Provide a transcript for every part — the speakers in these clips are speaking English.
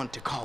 going to call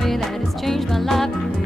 that has changed my life.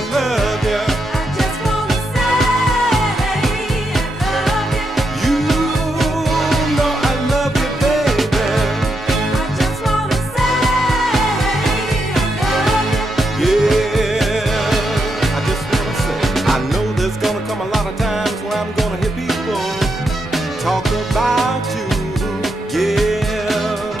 about you, yeah.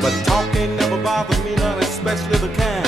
But talking never me, especially the kind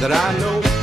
that I know.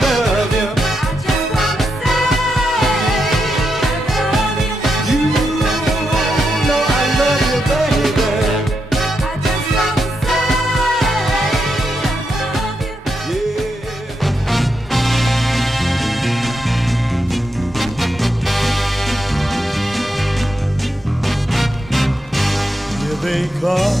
they come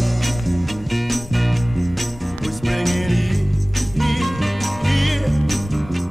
whispering in ear, ear, ear.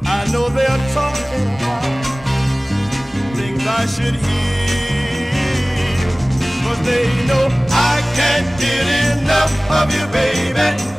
I know they are talking about things I should hear, but they know I can't get enough of you, baby.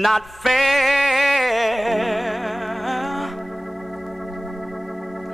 not fair.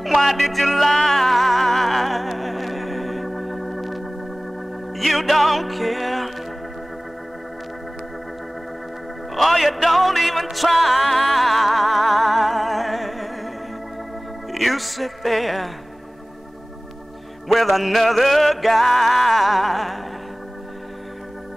Why did you lie? You don't care. Oh, you don't even try. You sit there with another guy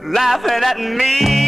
laughing at me.